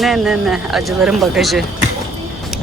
ne ne ne acıların bagajı.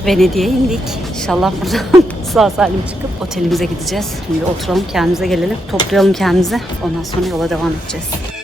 Venedik'e indik. İnşallah buradan sağ salim çıkıp otelimize gideceğiz. Şimdi oturalım kendimize gelelim. Toplayalım kendimizi. Ondan sonra yola devam edeceğiz.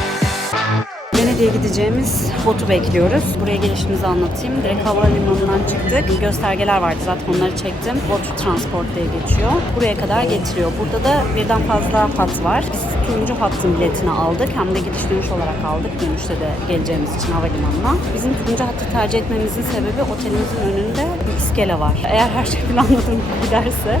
Botu bekliyoruz. Buraya gelişimizi anlatayım. Direkt havalimanından çıktık. Göstergeler vardı zaten onları çektim. Bot Transport diye geçiyor. Buraya kadar getiriyor. Burada da birden fazla hat var. Biz turuncu hattın biletini aldık. Hem de gidiş dönüş olarak aldık. Dönüşte de geleceğimiz için havalimanına. Bizim turuncu hattı tercih etmemizin sebebi otelimizin önünde bir iskele var. Eğer her şey planladığım gibi giderse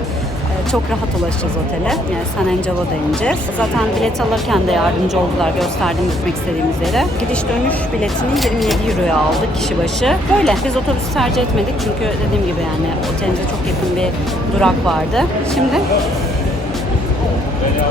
Çok rahat ulaşacağız otele. Yani San Angelo'da ineceğiz. Zaten bilet alırken de yardımcı oldular. Gösterdim gitmek istediğimiz yere. Gidiş dönüş biletini 27 euroya aldık kişi başı. Böyle. Biz otobüs tercih etmedik çünkü dediğim gibi yani otelimize çok yakın bir durak vardı. Şimdi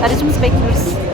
aracımızı bekliyoruz.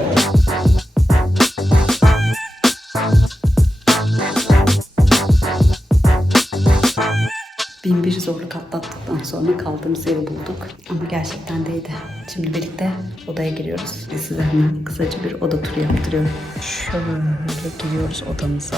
Bin bir zorluk atlattıktan sonra kaldığımız yeri bulduk. Ama gerçekten değdi. Şimdi birlikte odaya giriyoruz. Ve size hemen kısaca bir oda turu yaptırıyorum. Şöyle giriyoruz odamıza.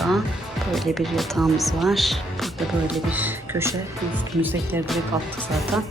Böyle bir yatağımız var. Burada böyle bir köşe. Üstümüzdekileri direkt attık zaten.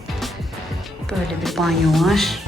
Böyle bir banyo var.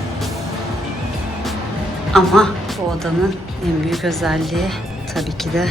Ama bu odanın en büyük özelliği tabii ki de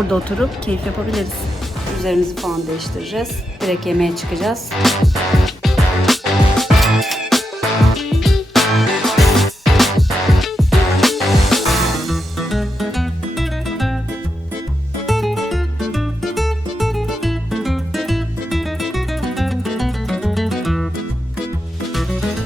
Burada oturup keyif yapabiliriz. Üzerimizi falan değiştireceğiz. Direkt yemeğe çıkacağız.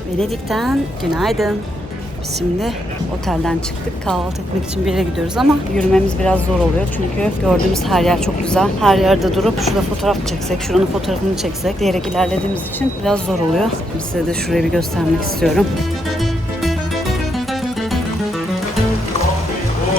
Venedik'ten günaydın. Biz şimdi otelden çıktık. Kahvaltı etmek için bir yere gidiyoruz ama yürümemiz biraz zor oluyor. Çünkü gördüğümüz her yer çok güzel. Her yerde durup şurada fotoğraf çeksek, şuranın fotoğrafını çeksek diyerek ilerlediğimiz için biraz zor oluyor. Size de şurayı bir göstermek istiyorum.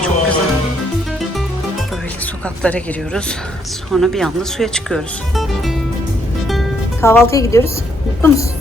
Çok güzel. Böyle sokaklara giriyoruz. Sonra bir anda suya çıkıyoruz. Kahvaltıya gidiyoruz. Mutlu musun?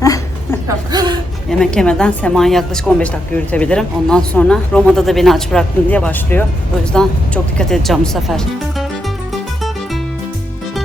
Yemek yemeden Sema'yı yaklaşık 15 dakika yürütebilirim. Ondan sonra Roma'da da beni aç bıraktın diye başlıyor. O yüzden çok dikkat edeceğim bu sefer.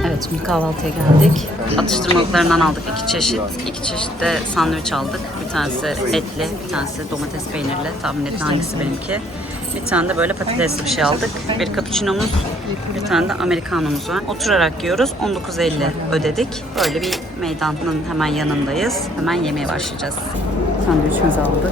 Evet şimdi kahvaltıya geldik. Atıştırmalıklarından aldık iki çeşit. İki çeşit de sandviç aldık. Bir tanesi etli, bir tanesi domates peynirli. Tahmin et hangisi benimki. Bir tane de böyle patatesli bir şey aldık. Bir cappuccino'muz, bir tane de americanomuz var. Oturarak yiyoruz. 19.50 ödedik. Böyle bir meydanın hemen yanındayız. Hemen yemeye başlayacağız. Sandviçimizi aldık.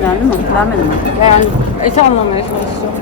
Beğendin mi? Beğenmedin mi? Yani eti anlamaya çalışıyorum.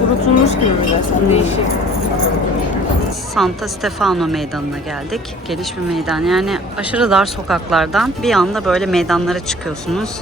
Kurutulmuş gibi biraz. Değişik. Santa Stefano meydanına geldik. Geniş bir meydan. Yani aşırı dar sokaklardan bir anda böyle meydanlara çıkıyorsunuz.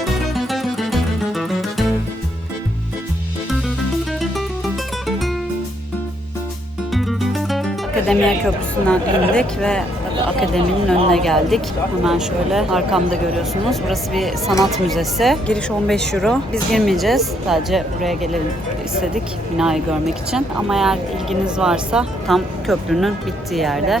Akademiye Köprüsü'nden indik ve akademinin önüne geldik. Hemen şöyle arkamda görüyorsunuz. Burası bir sanat müzesi. Giriş 15 euro. Biz girmeyeceğiz. Sadece buraya gelelim istedik binayı görmek için. Ama eğer ilginiz varsa tam köprünün bittiği yerde.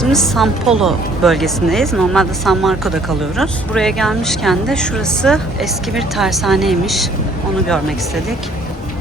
Şimdi San Polo bölgesindeyiz. Normalde San Marco'da kalıyoruz. Buraya gelmişken de şurası eski bir tersaneymiş. Onu görmek istedik.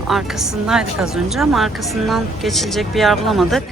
Arkasındaydık az önce ama arkasından geçilecek bir yer bulamadık.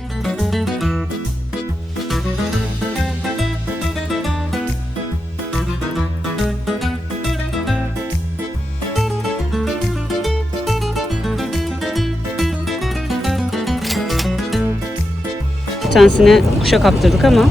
Bir tanesini kuşa kaptırdık ama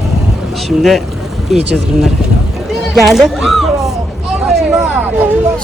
şimdi yiyeceğiz bunları. Geldi.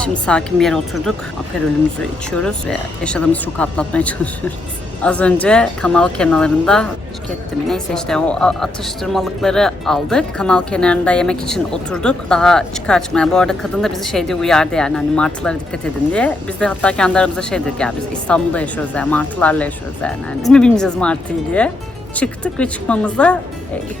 Şimdi sakin bir yere oturduk. Aperolümüzü içiyoruz ve yaşadığımız şoku atlatmaya çalışıyoruz. Az önce kanal kenarında tüketti mi? Neyse işte o atıştırmalıkları aldık. Kanal kenarında yemek için oturduk. Daha çıkar çıkmaya. Bu arada kadın da bizi şey diye uyardı yani hani martılara dikkat edin diye. Biz de hatta kendi aramızda şey dedik ya biz İstanbul'da yaşıyoruz yani martılarla yaşıyoruz yani. Hani biz mi bilmeyeceğiz martıyı diye. Çıktık ve çıkmamızda e, bir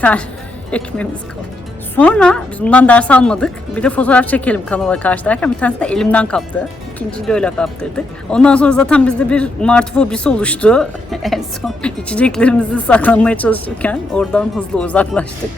tane ekmeğimiz kaldı. Sonra biz bundan ders almadık. Bir de fotoğraf çekelim kanala karşı derken bir tanesi de elimden kaptı. İkinciyi de öyle kaptırdık. Ondan sonra zaten bizde bir martı fobisi oluştu. en son içeceklerimizi saklamaya çalışırken oradan hızlı uzaklaştık.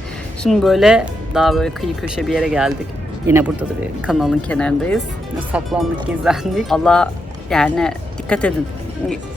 Şimdi böyle daha böyle kıyı köşe bir yere geldik. Yine burada da bir kanalın kenarındayız. Saklandık, gizlendik. Allah yani dikkat edin.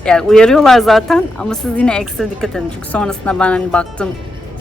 Yani uyarıyorlar zaten ama siz yine ekstra dikkat edin. Çünkü sonrasında ben hani baktım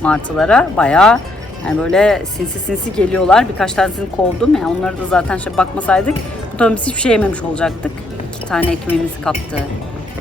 martılara bayağı yani böyle sinsi sinsi geliyorlar. Birkaç tanesini kovdum. Yani onları da zaten şey bakmasaydık muhtemelen biz hiçbir şey yememiş olacaktık. İki tane ekmeğimizi kaptı.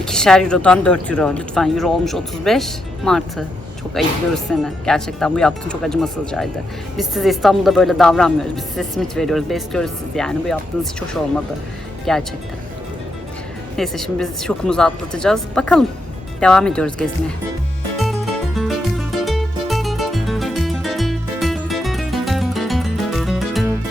İkişer eurodan 4 euro. Lütfen euro olmuş 35. Martı. Çok ayıplıyoruz seni. Gerçekten bu yaptığın çok acımasızcaydı. Biz size İstanbul'da böyle davranmıyoruz. Biz size simit veriyoruz, besliyoruz sizi yani. Bu yaptığınız hiç hoş olmadı. Gerçekten. Neyse şimdi biz şokumuzu atlatacağız. Bakalım. Devam ediyoruz gezmeye.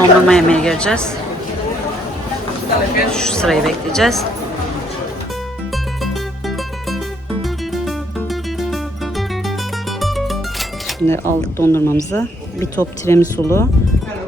Dondurma yemeye gireceğiz. Şu sırayı bekleyeceğiz. Şimdi aldık dondurmamızı. Bir top tiramisulu,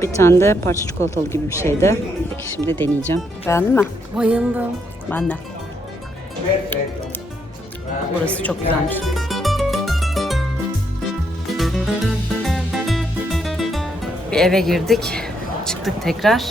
bir tane de parça çikolatalı gibi bir şeydi. Peki şimdi deneyeceğim. Beğendin mi? Bayıldım. Ben de. Burası çok güzelmiş. Bir eve girdik, çıktık tekrar.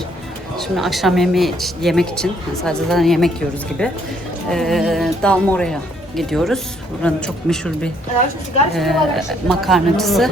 Şimdi akşam yemeği yemek için, sadece zaten yemek yiyoruz gibi. Ee, Dalmora'ya gidiyoruz. Buranın çok meşhur bir e, makarnacısı.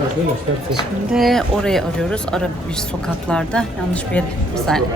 Şimdi orayı arıyoruz. Ara bir sokaklarda. Yanlış bir yere. Saniye.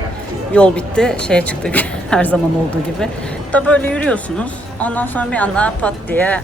Yol bitti. Şeye çıktık. Her zaman olduğu gibi. Da böyle yürüyorsunuz. Ondan sonra bir anda pat diye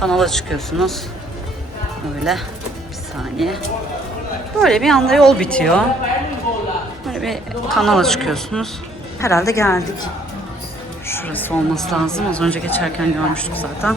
kanala çıkıyorsunuz. Böyle. Bir saniye. Böyle bir anda yol bitiyor. Böyle bir kanala çıkıyorsunuz. Herhalde geldik. Şurası olması lazım. Az önce geçerken görmüştük zaten.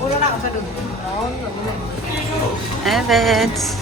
Evet.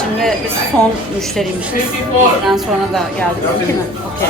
Şimdi biz son müşteriymişiz. Bizden sonra da geldik değil mi? Okey.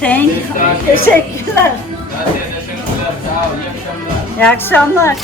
Thank you. Teşekkürler. İyi akşamlar.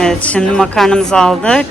Evet şimdi makarnamızı aldık.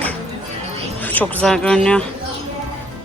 Çok güzel görünüyor.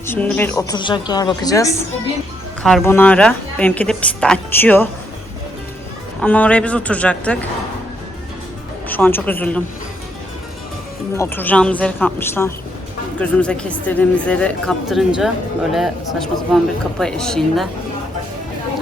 Şimdi bir oturacak yer bakacağız. Carbonara. Benimki de pistachio. Ama oraya biz oturacaktık. Şu an çok üzüldüm. Oturacağımız yeri kapmışlar. Gözümüze kestirdiğimiz yeri kaptırınca böyle saçma sapan bir kapı eşiğinde.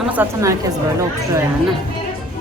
Ama zaten herkes böyle oturuyor yani.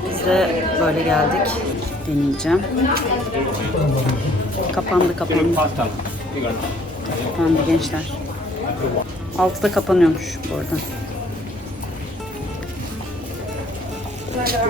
Biz de böyle geldik. Deneyeceğim. Kapandı kapandı. Kapandı gençler. Altıda kapanıyormuş bu arada.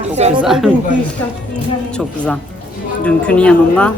Çok güzel. çok güzel. Dünkünün yanında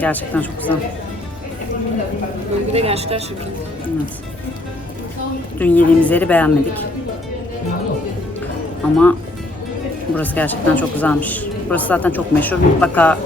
gerçekten çok güzel. Bölgede gerçekten şükür. Evet. Dün yediğimiz yeri beğenmedik. Ama burası gerçekten çok güzelmiş. Burası zaten çok meşhur. Mutlaka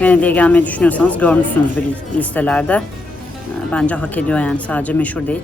Venedik'e gelmeyi düşünüyorsanız görmüşsünüzdür listelerde. Ee, Bence hak ediyor yani sadece meşhur değil.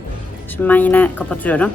Şimdi ben yine kapatıyorum.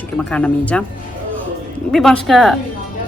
Çünkü makarnamı yiyeceğim. Bir başka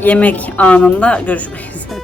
yemek anında görüşmek üzere.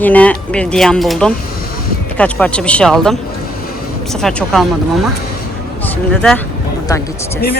Yine bir diyen buldum. Birkaç parça bir şey aldım. Bu sefer çok almadım ama. Şimdi de buradan geçeceğiz.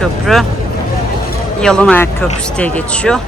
Köprü. Yalınayak Köprüsü diye geçiyor.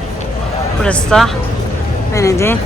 Burası da Venedik'in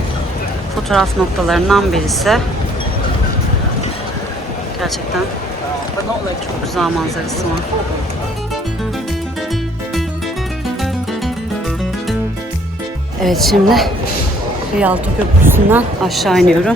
fotoğraf noktalarından birisi. Gerçekten çok güzel manzarası var. Evet şimdi Rialto Köprüsü'nden aşağı iniyorum.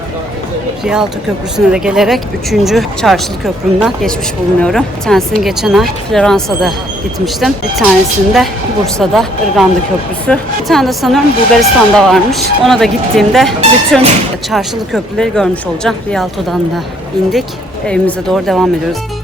Rialto Köprüsü'ne de gelerek 3. Çarşılı Köprümden geçmiş bulunuyorum. Bir tanesini geçen ay Floransa'da gitmiştim. Bir tanesini de Bursa'da Irganda Köprüsü. Bir tane de sanıyorum Bulgaristan'da varmış. Ona da gittiğimde bütün çarşılı köprüleri görmüş olacağım. Rialto'dan da indik. Evimize doğru devam ediyoruz.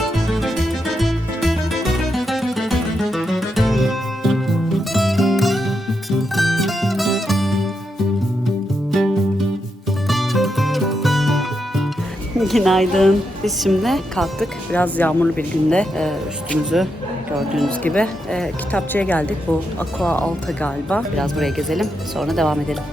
Günaydın. Biz şimdi kalktık. Biraz yağmurlu bir günde e, üstümüzü gördüğünüz gibi. E, kitapçıya geldik. Bu Aqua Alta galiba. Biraz buraya gezelim. Sonra devam edelim.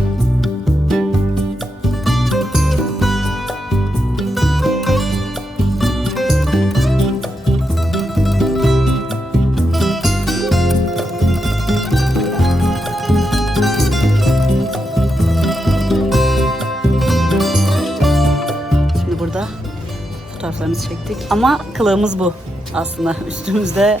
Çektik. Ama kılığımız bu aslında. Üstümüzde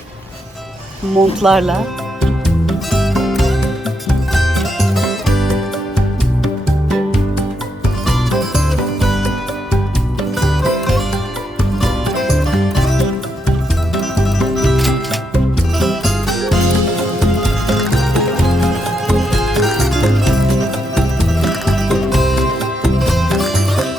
montlarla.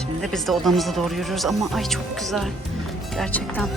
Şimdi biz de odamıza doğru yürüyoruz ama ay çok güzel. Gerçekten.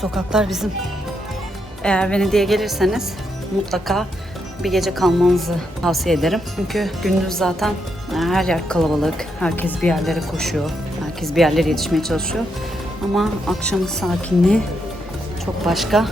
Sokaklar bizim. Eğer Venedik'e gelirseniz mutlaka bir gece kalmanızı tavsiye ederim. Çünkü gündüz zaten her yer kalabalık. Herkes bir yerlere koşuyor. Herkes bir yerlere yetişmeye çalışıyor. Ama akşamın sakinliği çok başka.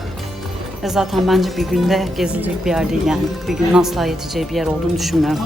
Ve zaten bence bir günde gezilecek bir yer değil yani. Bir günün asla yeteceği bir yer olduğunu düşünmüyorum.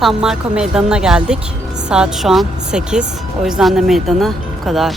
San Marco Meydanı'na geldik. Saat şu an 8. O yüzden de meydanı bu kadar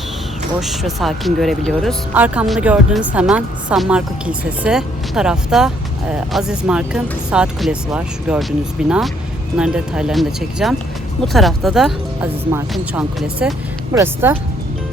boş ve sakin görebiliyoruz. Arkamda gördüğünüz hemen San Marco Kilisesi. Bu tarafta e, Aziz Mark'ın saat kulesi var. Şu gördüğünüz bina. Bunların detaylarını da çekeceğim. Bu tarafta da Aziz Mark'ın Çan Kulesi. Burası da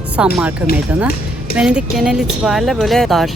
San Marco Meydanı. Venedik genel itibariyle böyle dar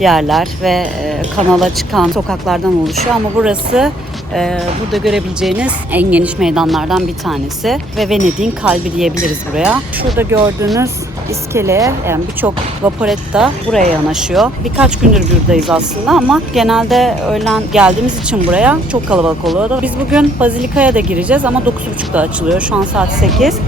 yerler ve e, kanala çıkan sokaklardan oluşuyor ama burası e, burada görebileceğiniz en geniş meydanlardan bir tanesi ve Venedik'in kalbi diyebiliriz buraya. Şurada gördüğünüz iskeleye yani birçok vaporetta buraya yanaşıyor. Birkaç gündür buradayız aslında ama genelde öğlen geldiğimiz için buraya çok kalabalık oluyordu. Biz bugün Bazilika'ya da gireceğiz ama 9.30'da açılıyor. Şu an saat 8.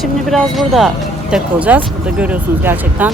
Şimdi biraz burada takılacağız. Burada görüyorsunuz gerçekten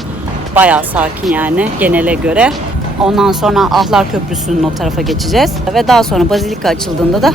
bayağı sakin yani genele göre. Ondan sonra Ahlar Köprüsü'nün o tarafa geçeceğiz. Ve daha sonra Bazilika açıldığında da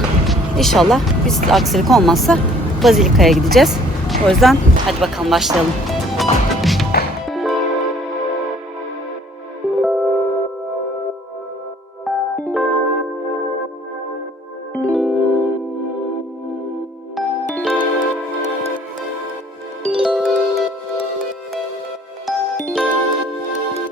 inşallah biz aksilik olmazsa Bazilika'ya gideceğiz. O yüzden hadi bakalım başlayalım.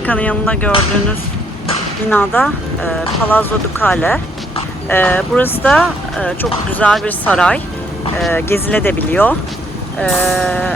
Bazilika'nın yanında gördüğünüz binada e, Palazzo Ducale. E, burası da e, çok güzel bir saray. E, gezilebiliyor. E,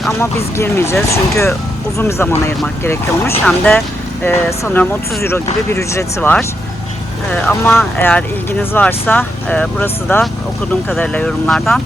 ama biz girmeyeceğiz çünkü uzun bir zaman ayırmak gerekiyormuş. Hem de e, sanıyorum 30 euro gibi bir ücreti var. Ee, ama eğer ilginiz varsa e, burası da okuduğum kadarıyla yorumlardan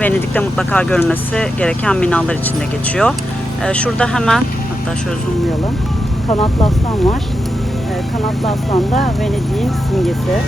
Venedik'te mutlaka görülmesi gereken binalar içinde geçiyor. Ee, şurada hemen hatta şöyle zoomlayalım. Kanatlı aslan var. Ee, kanatlı aslan da Venedik'in simgesi.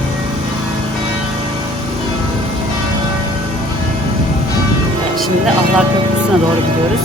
Şimdi Ahlar Köprüsü'ne doğru gidiyoruz.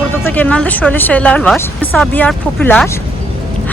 Burada da genelde şöyle şeyler var. Mesela bir yer popüler.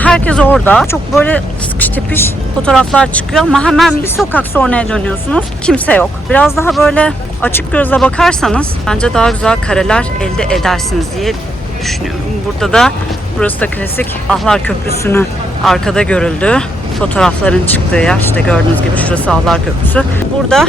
Herkes orada. Çok böyle sıkış tepiş fotoğraflar çıkıyor ama hemen bir sokak sonraya dönüyorsunuz. Kimse yok. Biraz daha böyle açık gözle bakarsanız bence daha güzel kareler elde edersiniz diye düşünüyorum. Burada da burası da klasik Ahlar Köprüsü'nü arkada görüldüğü fotoğrafların çıktığı yer. İşte gördüğünüz gibi şurası Ahlar Köprüsü. Burada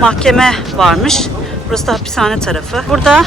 mahkeme varmış. Burası da hapishane tarafı. Burada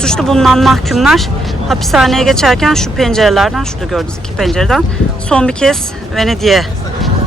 suçlu bulunan mahkumlar hapishaneye geçerken şu pencerelerden, şurada gördüğünüz iki pencereden son bir kez Venedik'e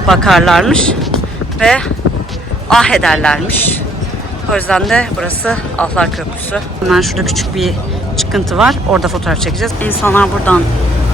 bakarlarmış ve ah ederlermiş. O yüzden de burası Ahlar Köprüsü. Hemen şurada küçük bir çıkıntı var. Orada fotoğraf çekeceğiz. İnsanlar buradan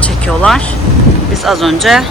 çekiyorlar. Biz az önce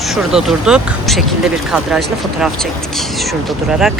şurada durduk. Bu şekilde bir kadrajla fotoğraf çektik. Şurada durarak.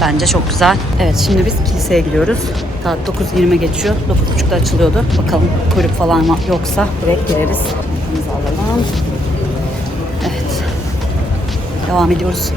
Bence çok güzel. Evet şimdi biz kiliseye gidiyoruz. Saat 9.20 geçiyor. 9.30'da açılıyordu. Bakalım kuyruk falan yoksa direkt gireriz. Kapımızı alalım. Evet. Devam ediyoruz.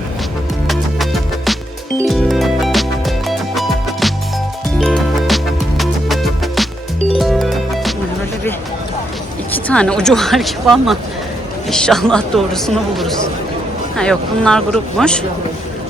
İki tane ucu var gibi ama inşallah doğrusunu buluruz. Ha yok bunlar grupmuş.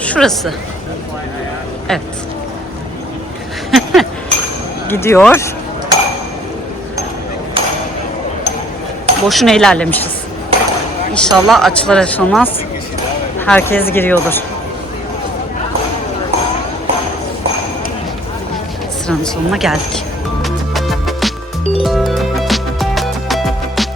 Şurası. Evet. Gidiyor. Boşuna ilerlemişiz. İnşallah açılar açılmaz. Herkes giriyordur. Sıranın sonuna geldik.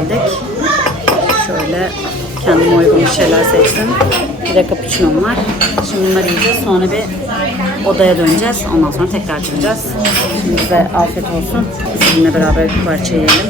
Geldik. Şöyle kendime uygun bir şeyler seçtim. Bir de cappuccino var. Şimdi bunları yiyeceğiz. Sonra bir odaya döneceğiz. Ondan sonra tekrar çıkacağız. Şimdi size afiyet olsun. Sizinle beraber bir parça yiyelim.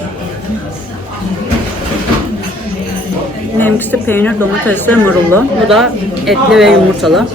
Benimkisi peynir, domates ve marullu. Bu da etli ve yumurtalı.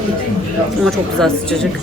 Ama çok güzel sıcacık.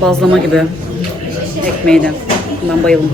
Bazlama gibi. Ekmeği de. Ben bayıldım.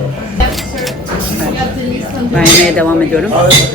Ben yemeye devam ediyorum.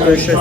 Görüşürüz.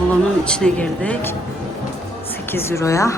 Salonun içine girdik. 8 euroya.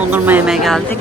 Dondurma yemeye geldik.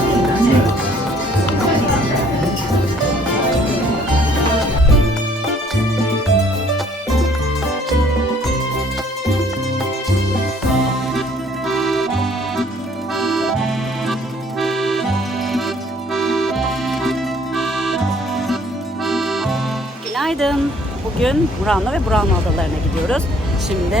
Burano ve Burano adalarına gidiyoruz. Şimdi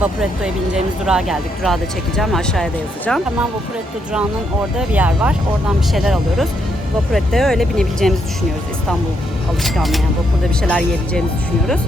Vaporetto'ya bineceğimiz durağa geldik. Durağı da çekeceğim, aşağıya da yazacağım. Hemen Vaporetto durağının orada bir yer var. Oradan bir şeyler alıyoruz. Vaporetto'ya öyle binebileceğimizi düşünüyoruz. İstanbul alışkanlığı yani vapurda bir şeyler yiyebileceğimizi düşünüyoruz.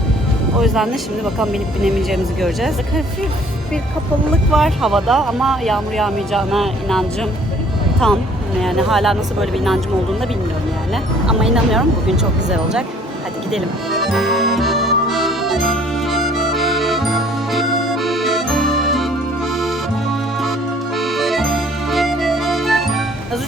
O yüzden de şimdi bakalım binip binemeyeceğimizi göreceğiz. Hafif bir kapalılık var havada ama yağmur yağmayacağına inancım tam. Yani hala nasıl böyle bir inancım olduğunu da bilmiyorum yani. Ama inanıyorum bugün çok güzel olacak. Hadi gidelim. Az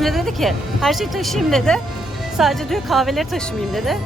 önce dedi ki her şeyi taşıyayım dedi. Sadece diyor kahveleri taşımayayım dedi.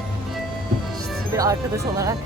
İşte bir arkadaş olarak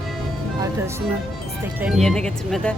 arkadaşımın isteklerini yerine getirmede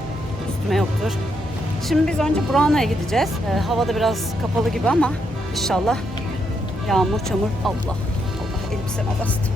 üstüme yoktur. Şimdi biz önce Burano'ya gideceğiz. Ee, hava da biraz kapalı gibi ama inşallah yağmur, çamur, Allah. Allah elbiseme bastım.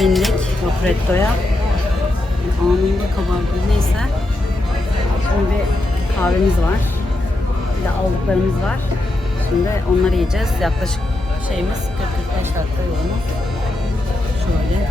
Bindik Vaporetto'ya. Anında kabardı. Neyse. Şimdi kahvemiz var. Bir de aldıklarımız var. Şimdi onları yiyeceğiz. Yaklaşık şeyimiz 40-45 dakika yolumuz. Şöyle.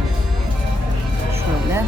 Şöyle.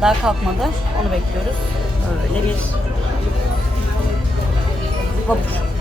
Daha kalkmadı. Onu bekliyoruz. Öyle bir vapur.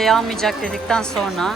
Önce yağmayacak dedikten sonra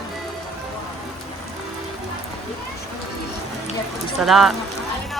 mesela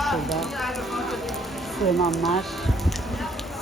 şurada sığınanlar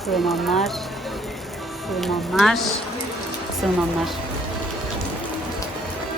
sığınanlar sığınanlar sığınanlar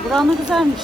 Buranın güzelmiş.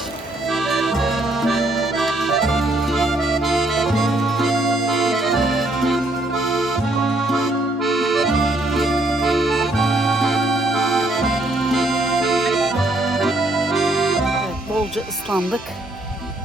Bolca ıslandık.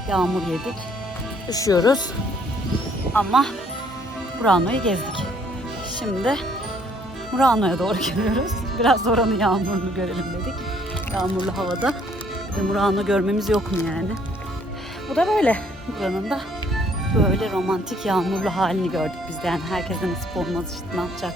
Yağmur yedik. Üşüyoruz. Ama Murano'yu gezdik. Şimdi Murano'ya doğru gidiyoruz. Biraz oranın yağmurunu görelim dedik. Yağmurlu havada. De Murano görmemiz yok mu yani? Bu da böyle. Buranın da böyle romantik yağmurlu halini gördük biz de. Yani herkese nasip olmaz işte ne yapacağız.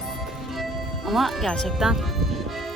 Ama gerçekten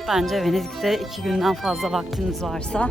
bence Venedik'te iki günden fazla vaktiniz varsa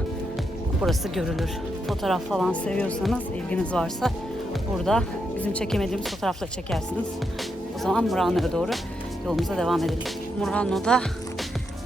burası görülür. Fotoğraf falan seviyorsanız, ilginiz varsa burada bizim çekemediğimiz fotoğrafları çekersiniz. O zaman Murano'ya doğru yolumuza devam edelim. Murano'da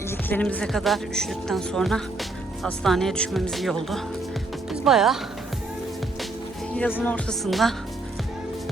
iliklerimize kadar üşüdükten sonra hastaneye düşmemiz iyi oldu. Biz bayağı yazın ortasında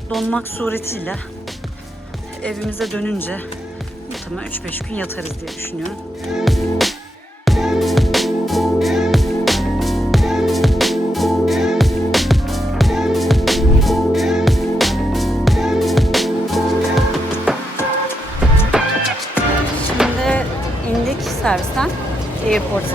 donmak suretiyle evimize dönünce muhtemelen 3-5 gün yatarız diye düşünüyorum.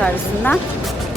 Servisinden.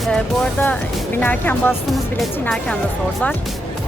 Ee, bu arada binerken bastığımız bileti inerken de sordular.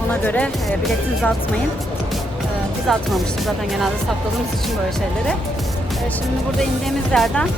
Ona göre e, biletinizi atmayın. Ee, biz atmamıştık zaten genelde sakladığımız için böyle şeyleri. Ee, şimdi burada indiğimiz yerden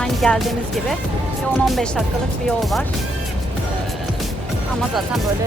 aynı geldiğimiz gibi bir 10-15 dakikalık bir yol var. Ee, ama zaten böyle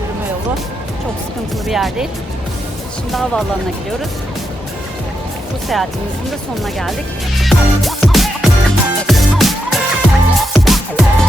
yürüme yolu çok sıkıntılı bir yer değil. Şimdi havaalanına gidiyoruz. Bu seyahatimizin de sonuna geldik. Hello.